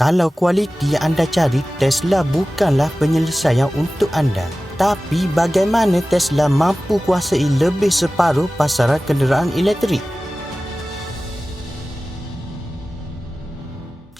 Kalau kualiti yang anda cari, Tesla bukanlah penyelesaian untuk anda. Tapi bagaimana Tesla mampu kuasai lebih separuh pasaran kenderaan elektrik?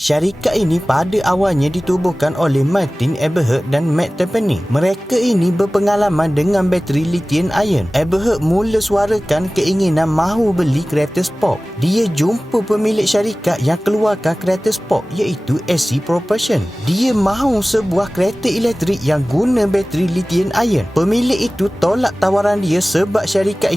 Syarikat ini pada awalnya ditubuhkan oleh Martin Eberhard dan Matt Tampany. Mereka ini berpengalaman dengan bateri lithium ion. Eberhard mula suarakan keinginan mahu beli kereta sport. Dia jumpa pemilik syarikat yang keluarkan kereta sport iaitu SC Propulsion. Dia mahu sebuah kereta elektrik yang guna bateri lithium ion. Pemilik itu tolak tawaran dia sebab syarikat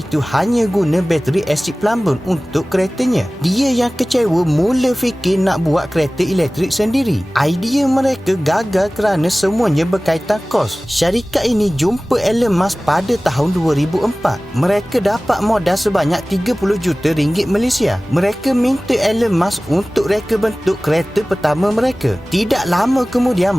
itu hanya guna bateri asid plumbon untuk keretanya. Dia yang kecewa mula fikir nak buat kereta kereta elektrik sendiri. Idea mereka gagal kerana semuanya berkaitan kos. Syarikat ini jumpa Elon Musk pada tahun 2004. Mereka dapat modal sebanyak 30 juta ringgit Malaysia. Mereka minta Elon Musk untuk reka bentuk kereta pertama mereka. Tidak lama kemudian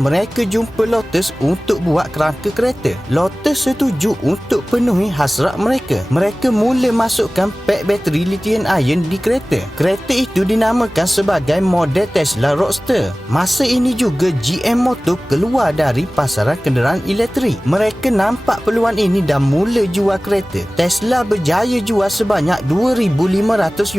mereka jumpa Lotus untuk buat kerangka kereta. Lotus setuju untuk penuhi hasrat mereka. Mereka mula masukkan pak bateri lithium ion di kereta. Kereta itu dinamakan sebagai model Tesla Tesla Roadster. Masa ini juga GM Motor keluar dari pasaran kenderaan elektrik. Mereka nampak peluang ini dan mula jual kereta. Tesla berjaya jual sebanyak 2,500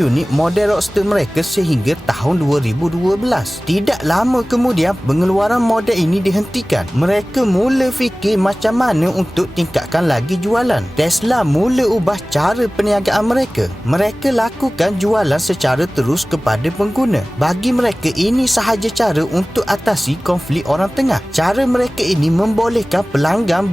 unit model Roadster mereka sehingga tahun 2012. Tidak lama kemudian pengeluaran model ini dihentikan. Mereka mula fikir macam mana untuk tingkatkan lagi jualan. Tesla mula ubah cara perniagaan mereka. Mereka lakukan jualan secara terus kepada pengguna. Bagi mereka ini sahaja cara untuk atasi konflik orang tengah. Cara mereka ini membolehkan pelanggan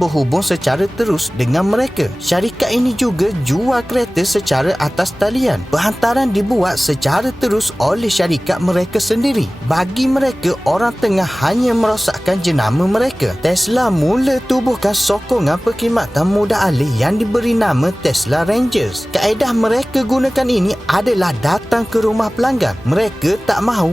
berhubung secara terus dengan mereka. Syarikat ini juga jual kereta secara atas talian. Perhantaran dibuat secara terus oleh syarikat mereka sendiri. Bagi mereka, orang tengah hanya merosakkan jenama mereka. Tesla mula tubuhkan sokongan perkhidmatan mudah alih yang diberi nama Tesla Rangers. Kaedah mereka gunakan ini adalah datang ke rumah pelanggan. Mereka tak mahu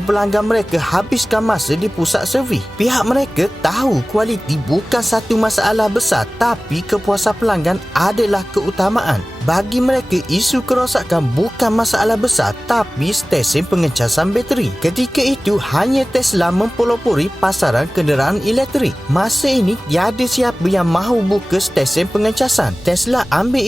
pelanggan mereka habiskan masa di pusat servis. Pihak mereka tahu kualiti bukan satu masalah besar tapi kepuasan pelanggan adalah keutamaan. Bagi mereka, isu kerosakan bukan masalah besar tapi stesen pengecasan bateri. Ketika itu, hanya Tesla mempelopori pasaran kenderaan elektrik. Masa ini, tiada siapa yang mahu buka stesen pengecasan. Tesla ambil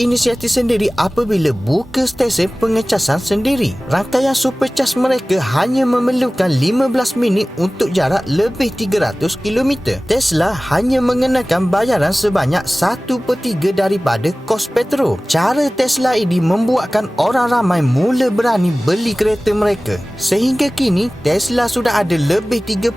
inisiatif sendiri apabila buka stesen pengecasan sendiri. Rangkaian supercharge mereka hanya memerlukan 15 minit untuk jarak lebih 300 km. Tesla hanya mengenakan bayaran sebanyak 1 per 3 daripada kos petrol. Cara Tesla ini membuatkan orang ramai mula berani beli kereta mereka. Sehingga kini, Tesla sudah ada lebih 30,000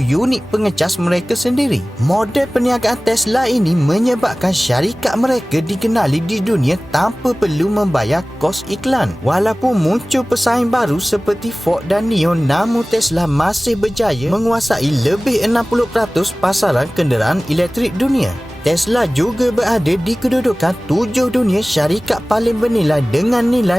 unit pengecas mereka sendiri. Model perniagaan Tesla ini menyebabkan syarikat mereka dikenali di dunia tanpa perlu membayar kos iklan. Walaupun muncul pesaing baru seperti Ford dan Nio, namun Tesla masih berjaya menguasai lebih 60% pasaran kenderaan elektrik dunia. Tesla juga berada di kedudukan tujuh dunia syarikat paling bernilai dengan nilai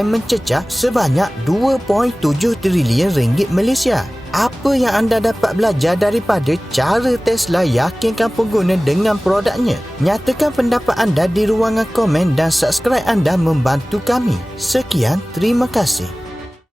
mencecah sebanyak 2.7 trilion ringgit Malaysia. Apa yang anda dapat belajar daripada cara Tesla yakinkan pengguna dengan produknya? Nyatakan pendapat anda di ruangan komen dan subscribe anda membantu kami. Sekian, terima kasih.